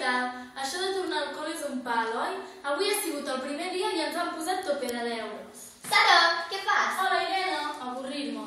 tal? Això de tornar al col·le és un pal, oi? Avui ha sigut el primer dia i ens han posat tope de deures. Sara, què fas? Hola, Irene, avorrir-me.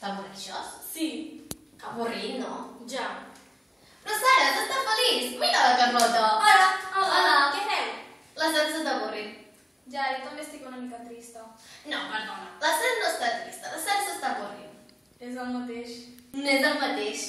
T'avorreixes? Sí, Que avorrit, no? ja. Però Sara, has d'estar feliç! Mira la Carlota! Hola, Hola. què feu? La Sara s'està avorrint. Ja, jo també estic una mica trista. No, perdona. La Sara no està trista, la Sara s'està avorrint. És el mateix. No és el mateix.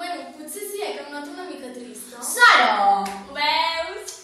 Bueno, potser sí, que em noto una mica trista. Sara! Ho veus?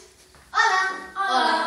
Hola! Hola.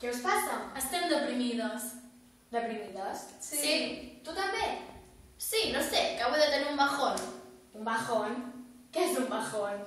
Què us passa? Estem deprimides. Deprimides? Sí. Tu també? Sí, no sé, acabo de tenir un bajón. Un bajón? Què és un bajón?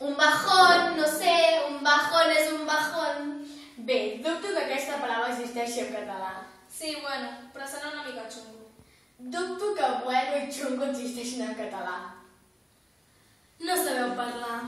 Un bajón, no sé, un bajón és un bajón. Bé, dubto que aquesta paraula existeixi en català. Sí, bueno, però sona una mica xungo. Dubto que bueno i xungo existeixin en català. No sabeu parlar.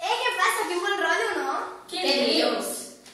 Eh, què passa? Quin bon rotllo, no? Què dius?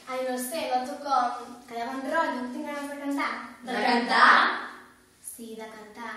Ai, no sé, noto com que de bon rotllo, tinc ganes de cantar. De cantar? Sí, de cantar.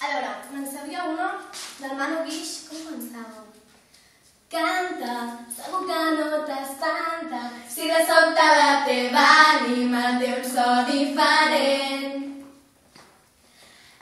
A veure, me'n sabia una del Manu Guix, com pensava? Canta, segur que no t'espanta, Si de sobte la teva ànima té un so diferent.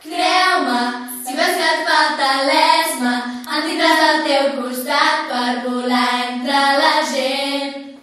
Creu-me, si veus que et falta l'esma, en tindràs al teu costat per volar entre la gent.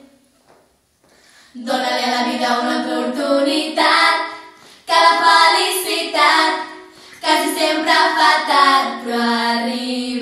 Dóna-li a la vida una oportunitat,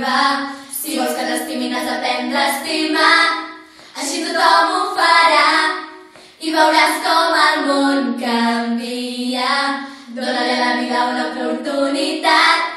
arriba. Si vols que t'estimin has d'aprendre a estimar, així tothom ho farà i veuràs com el món canvia. Dóna-li a la vida una oportunitat,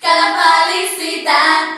que la felicitat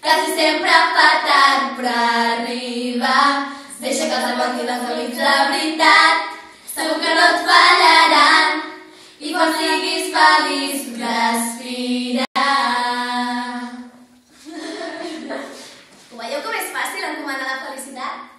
quasi sempre fa tard, però arriba. Deixa que i les amics la veritat segur que no et fallaran i quan siguis feliç, gràcies Veieu com és fàcil encomanar la felicitat?